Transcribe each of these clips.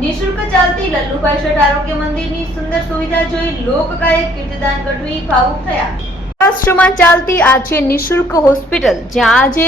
નિઃશુલ્ક ચાલતી લલ્લુભાઈ શેઠ આરોગ્ય મંદિરની સુંદર સુવિધા જોઈ લોકગાયક કીર્તિદાન ગઢવી ભાવુક થયા. મહારાષ્ટ્રમાં ચાલતી આ છે નિઃશુલ્ક હોસ્પિટલ, જ્યાં આજે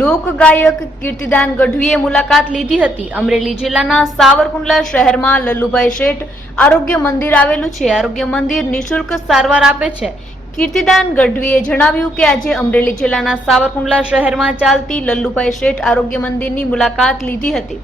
લોકગાયક કીર્તિદાન ગઢવીએ મુલાકાત લીધી હતી. અમરેલી જિલ્લાના સાવરકુંડલા શહેરમાં લલ્લુભાઈ શેઠ આરોગ્ય મંદિર આવેલું છે. આરોગ્ય મંદિર નિશુલ્ક સારવાર આપે છે. કીર્તિદાન ગઢવીએ જણાવ્યું કે આજે અમરેલી જિલ્લાના સાવરકુંડલા શહેરમાં ચાલતી લલ્લુભાઈ શેઠ આરોગ્ય મંદિરની મુલાકાત લીધી હતી.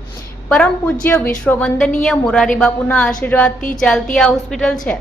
પરમ પૂજ્ય વિશ્વવંદનીય મોરારી બાપુના આશીર્વાદથી ચાલતી આ હોસ્પિટલ છે.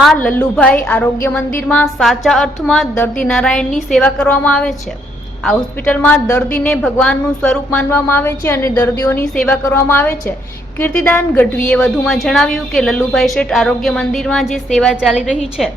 આ લલ્લુભાઈ આરોગ્ય મંદિરમાં સાચા અર્થમાં દર્દી નારાયણની સેવા કરવામાં આવે છે. આ હોસ્પિટલમાં દર્દીને ભગવાનનું સ્વરૂપ માનવામાં આવે છે અને દર્દીઓની સેવા કરવામાં આવે છે. કીર્તિદાન ગઢવીએ વધુમાં જણાવ્યું કે લલ્લુભાઈ શેઠ આરોગ્ય મંદિરમાં જે સેવા ચાલી રહી છે.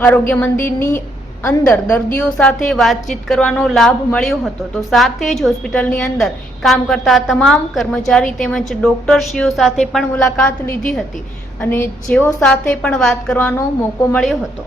આરોગ્ય મંદિરની અંદર દર્દીઓ સાથે વાતચીત કરવાનો લાભ મળ્યો હતો. તો સાથે જ હોસ્પિટલની અંદર કામ કરતા તમામ કર્મચારી તેમજ ડોક્ટરશ્રીઓ સાથે પણ મુલાકાત લીધી હતી અને જેઓ સાથે પણ વાત કરવાનો મોકો મળ્યો હતો.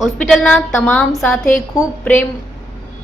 હોસ્પિટલના તમામ સાથે ખૂબ પ્રેમ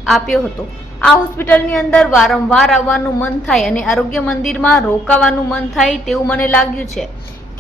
આપ્યો હતો. આ હોસ્પિટલની અંદર વારંવાર આવવાનું મન થાય અને આરોગ્ય મંદિરમાં રોકાવાનું મન થાય તેવું મને લાગ્યું છે.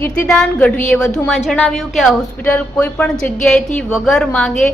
કીર્તિદાન ગઢવીએ વધુમાં જણાવ્યું કે આ હોસ્પિટલ કોઈ પણ જગ્યાએથી વગર માગે,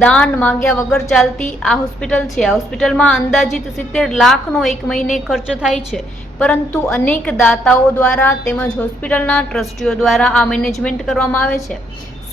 દાન માગ્યા વગર ચાલતી આ હોસ્પિટલ છે. આ હોસ્પિટલમાં અંદાજિત સિત્તેર લાખનો એક મહિને ખર્ચ થાય છે. પરંતુ અનેક દાતાઓ દ્વારા તેમજ હોસ્પિટલના ટ્રસ્ટીઓ દ્વારા આ મેનેજમેન્ટ કરવામાં આવે છે.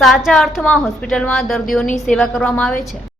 સાચા અર્થમાં હોસ્પિટલમાં દર્દીઓની સેવા કરવામાં આવે છે.